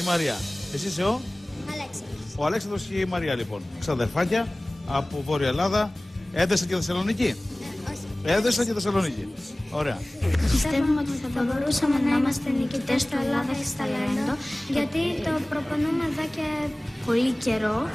Η Μαρία. Εσύ είσαι ο; Αλέξανδρος. Ο Αλέξανδρος και η Μαρία λοιπόν. Ξαδερφάκια από Βόρεια Ελλάδα. Έδεσα και Θεσσαλονίκη; Ε, όχι. Έδεσα και Θεσσαλονίκη. Ωραία. Πιστεύουμε ότι θα μπορούσαμε να είμαστε νικητές στο Ελλάδα και στα Λέντο, γιατί το προπονούμε εδώ και πολύ καιρό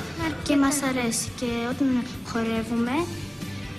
και μας αρέσει. Και όταν χορεύουμε,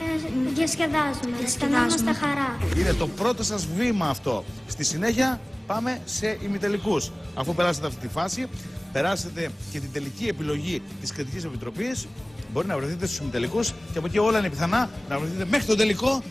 ε, διασκεδάζουμε, αισθανόμαστε χαρά. Είναι το πρώτο σας βήμα αυτό. Στη συνέχεια πάμε σε ημιτελικούς. Αφού περάσετε αυτή τη φάση, περάσετε και την τελική επιλογή της Κριτικής Επιτροπής, μπορεί να βρεθείτε στους ημιτελικούς και από εκεί όλα είναι πιθανά να βρεθείτε μέχρι τον τελικό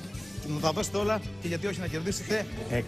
και να τα δώσετε όλα και γιατί όχι να κερδίσετε 100.000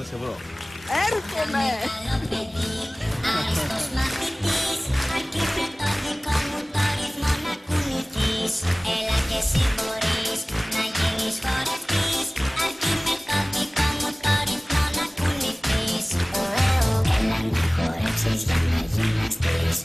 ευρώ. Έρχομαι! χορέψεις για να γυμναστείς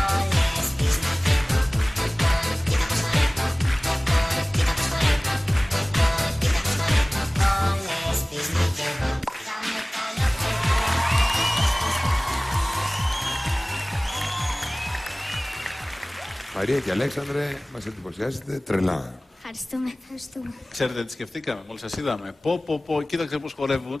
Μαρία και Αλέξανδρε, μας εντυπωσιάζετε τρελά. Ευχαριστούμε. Ευχαριστούμε. Ξέρετε τι σκεφτήκαμε, μόλις σας είδαμε. Πω, πω, πω, κοίταξε πώς χορεύουν.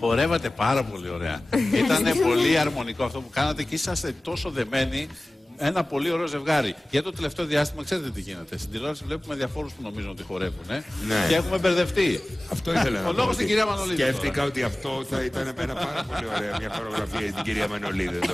Χορεύατε πάρα πολύ ωραία. Ήταν πολύ αρμονικό αυτό που κάνατε και είσαστε τόσο δεμένοι. Ένα πολύ ωραίο ζευγάρι. Για το τελευταίο διάστημα, ξέρετε τι γίνεται. Στην τηλεόραση βλέπουμε διαφόρους που νομίζουν ότι χορεύουν. Ε; Ναι. Και έχουμε μπερδευτεί. Αυτό ήθελα να Ο πω. λόγος ότι στην κυρία Μανολίδη Σκέφτηκα τώρα. ότι αυτό θα ήταν ένα πάρα πολύ ωραία μια χορογραφία για την κυρία Μανολίδη.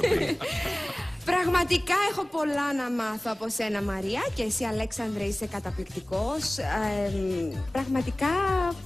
εδώ πει. Πραγματικά έχω πολλά να μάθω από σένα Μαρία και εσύ Αλέξανδρε είσαι καταπληκτικός. Ε, μ, πραγματικά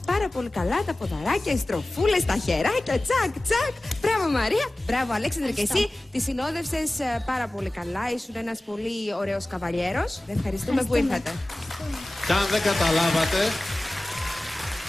πάρα πολύ καλά τα ποδαράκια, οι στροφούλες, τα χεράκια, τσακ τσακ. Μπράβο Μαρία, μπράβο Αλέξανδρε και εσύ. Τη συνόδευσες ε, πάρα πολύ καλά, ήσουν ένας πολύ ωραίος καβαλιέρος. Ευχαριστούμε που ήρθατε. Και αν δεν καταλάβατε,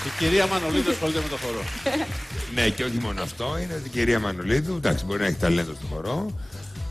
η κυρία Μανολίδη ασχολείται με το χορό. ναι, και όχι μόνο αυτό, είναι ότι η κυρία Μανολίδου, εντάξει, μπορεί να έχει ταλέντο στο χορό,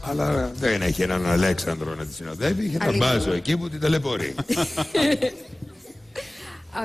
αλλά δεν έχει έναν Αλέξανδρο να τη συνοδεύει. Είχε τον Αλήθεια. μπάζο εκεί που την ταλαιπωρεί.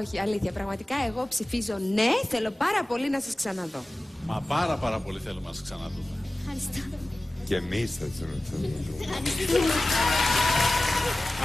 Όχι, αλήθεια, πραγματικά εγώ ψηφίζω ναι, θέλω πάρα πολύ να σας ξαναδώ. Μα πάρα πάρα πολύ θέλουμε να σας ξαναδούμε. Ευχαριστώ. και εμείς θα τη συνοδεύουμε.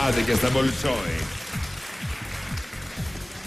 Άντε και στα Μπολτσόη.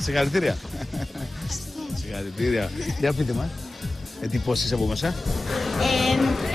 Συγχαρητήρια. Συγχαρητήρια. Για πείτε μας. Εντυπώσεις από μέσα. Ε,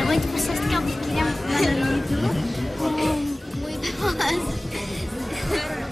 εγώ εντυπωσιάστηκα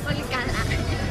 πολύ καλά.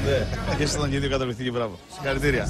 Ναι. Και ήσασταν και οι δύο καταπληκτικοί, μπράβο. Συγχαρητήρια.